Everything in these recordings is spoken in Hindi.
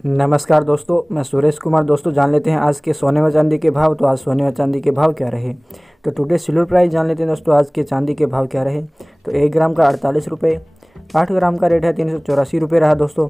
नमस्कार दोस्तों, मैं सुरेश कुमार। दोस्तों, जान लेते हैं आज के सोने व चांदी के भाव। तो आज सोने व चांदी के भाव क्या रहे? तो टुडे सिल्वर प्राइस जान लेते हैं दोस्तों, आज के चांदी के भाव क्या रहे? तो एक ग्राम का अड़तालीस रुपये, आठ ग्राम का रेट है तीन सौ चौरासी रुपये रहा दोस्तों।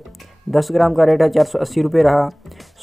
दस ग्राम का रेट है चार सौ अस्सी रुपये रहा।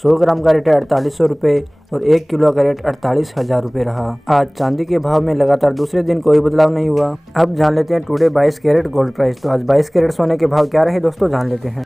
सौ ग्राम का रेट है अड़तालीस सौ रुपये और एक किलो का रेट अड़तालीस हज़ार रुपये रहा। आज चांदी के भाव में लगातार दूसरे दिन कोई बदलाव नहीं हुआ। अब जान लेते हैं टुडे बाईस कैरेट गोल्ड प्राइस तो आज बाईस कैरेट सोने के भाव क्या रहे दोस्तों? जान लेते हैं।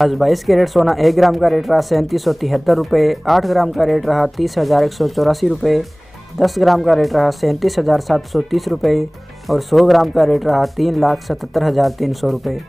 आज बाईस कैरेट सोना, एक ग्राम का रेट रहा सैंतीस सौ तिहत्तर रुपये आठ ग्राम का रेट रहा तीस हज़ार एक सौ चौरासी रुपये दस ग्राम का रेट रहा सैंतीस हज़ार सात सौ तीस रुपये और सौ ग्राम का रेट रहा तीन लाख सतहत्तर हज़ार तीन सौ रुपये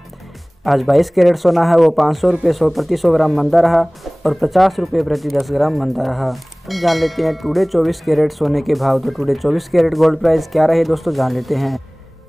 आज बाईस कैरेट सोना है, वो पाँच सौ रुपये सौ प्रति सौ ग्राम मंदा रहा और पचास रुपये प्रति दस ग्राम मंदा रहा। हम जान लेते हैं टुडे चौबीस कैरेट सोने के भाव। तो टुडे चौबीस कैरेट गोल्ड प्राइस क्या रहे दोस्तों, जान लेते हैं।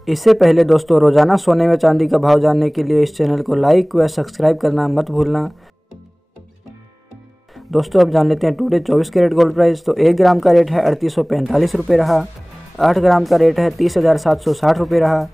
इससे पहले दोस्तों, रोज़ाना सोने में चांदी का भाव जानने के लिए इस चैनल को लाइक व सब्सक्राइब करना मत भूलना। दोस्तों, अब जान लेते हैं टुडे चौबीस कैरेट गोल्ड प्राइस। तो एक ग्राम का रेट है अड़तीस सौ पैंतालीस रुपये रहा। आठ ग्राम का रेट है तीस हज़ार सात सौ साठ रुपये रहा।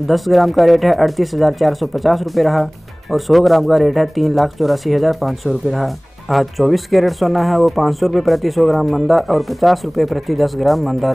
दस ग्राम का रेट है अड़तीस हज़ार चार सौ पचास रुपये रहा और सौ ग्राम का रेट है तीन लाख चौरासी हज़ार पाँच सौ रुपये रहा। आज चौबीस कैरेट सोना है, वो पाँच सौ रुपये प्रति सौ ग्राम मंदा और पचास रुपये प्रति दस ग्राम मंदा